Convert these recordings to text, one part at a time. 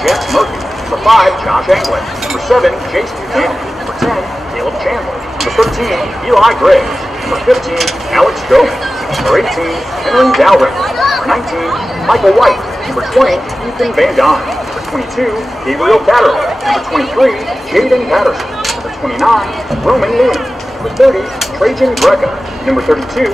Jeff Murphy. Number 5, Josh Anglin. Number 7, Jace Buchanan. Number 10, Caleb Chandler. Number 13, Eli Graves. Number 15, Alex Gomez. Number 18, Henry Dowring. Number 19, Michael White. Number 20, Ethan Van Dyne. Number 22, Gabriel Catterley. Number 23, Jaden Patterson. Number 29, Roman Mooney. Number 30, Trajan Greca. Number 32,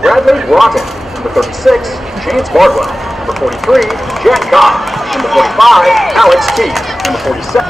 Bradley Broughton. Number 36, Chance Bardwell. Number 43, Jack Cobb. Number 45, Alex T. Number 47.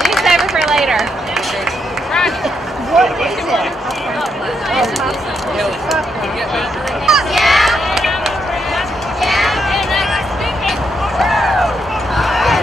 You can save it for later.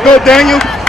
Go, Daniel.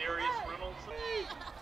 Darius Reynolds.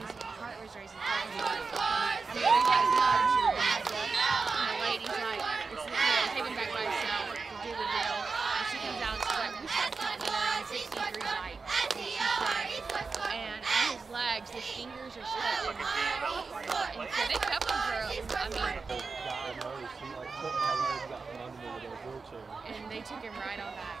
From under me with a wheelchair. and they took him right on back.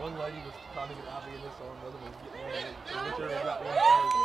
One lady was trying to get out of this arm, the other one was getting on it. Oh, the wheelchair got one first.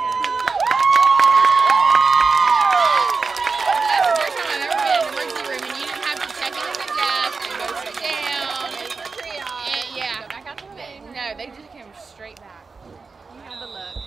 That's the first time I've ever been in an emergency room and you didn't have to check in at the desk and go sit down. And, yeah. Back out the bed. No, they just came straight back. You had the look.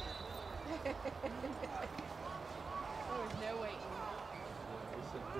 there waiting.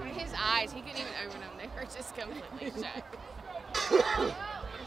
I mean, his eyes, he couldn't even open them. They were just completely shut.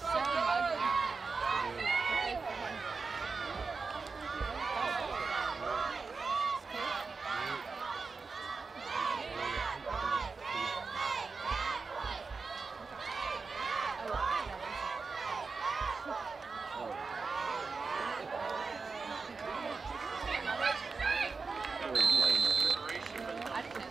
so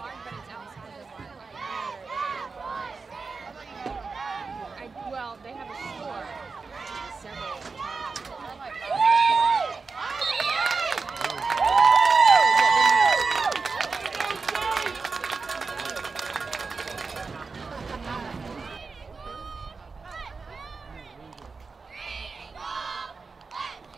Well,